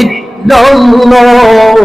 illallah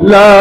la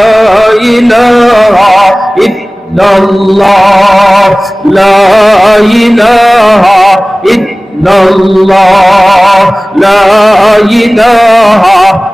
ilaha illallah la ilaha illallah la ilaha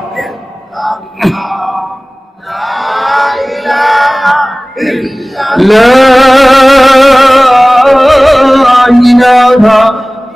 لا إله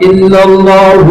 إلا الله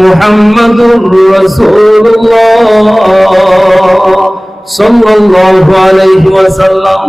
মুহাম্মাদুর রাসূলুল্লাহ الله আলাইহি ওয়াসাল্লাম।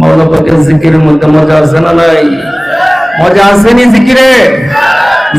মাওলানা পাকের জিকিরের মধ্যে মজা আছে না নাই? মজা আছে নি জিকিরে?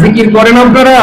জিকির করেন আপনারা?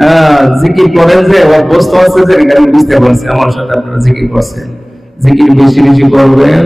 হ্যাঁ, জিকির করেন যে, অভ্যস্ত আছে যে আমি বুঝতে পারছি, আমার সাথে আপনারা জিকির করছেন। জিকির বেশি বেশি করবেন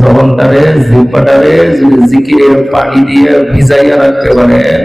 যখন তারে জিপাটারে যদি জিকিরের পানি দিয়ে ভিজাইয়া রাখতে পারেন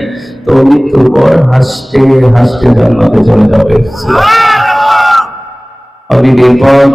তো মৃত্যুর পর হাসতে হাসতে জান্নাতে চলে যাবে।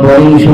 বংশ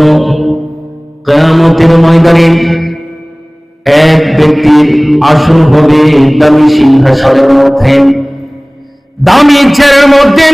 ময়দানে এক ব্যক্তির আসন হবে দামি সিংহাসনের মধ্যে। দামি মধ্যে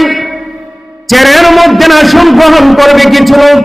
মধ্যে আসন গ্রহণ করবে কিছু লোক।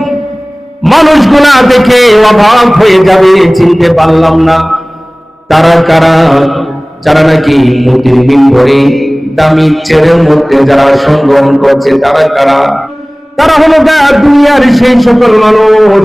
মানুষগুলা দেখে অবাক হয়ে যাবে, চিনতে পারলাম না। তারা কারা? যারা নাকি মূর্তির মিম্বরে দামি ছেলের মধ্যে যারা সংগ্রহণ গ্রহণ করছে, তারা কারা? তারা হলো দুনিয়ার সেই সকল মানুষ।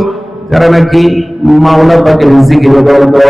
যারা নাকি মাওলা পাকের জিকির করতো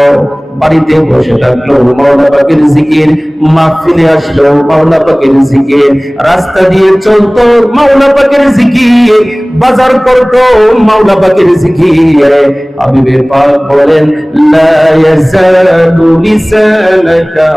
বাড়িতে বসে থাকল মাওলা পাকের জিকির মাহফিলে আসলো মাওলা পাকের জিকির রাস্তা দিয়ে চলতো মাওলা পাকের জিকির বাজার করতো মাওলা পাকের জিকির। হাবিবের পাক বলেন, লা ইয়াজালু লিসানাকা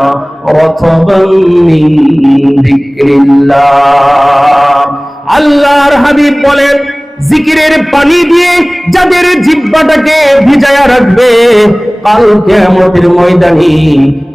রাতাবান মিন যিকরিল্লাহ আল্লাহর হাবিব বলেন জিকিরের পানি দিয়ে যাদের জিব্বাটাকে ভিজায়া রাখবে ময়দানে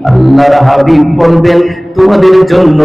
আল্লাহর হাবিব বলবেন, তোমাদের জন্য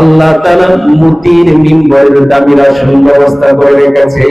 আল্লাহ তাআলা মতির মিম্বরের আসন ব্যবস্থা করে রেখেছে।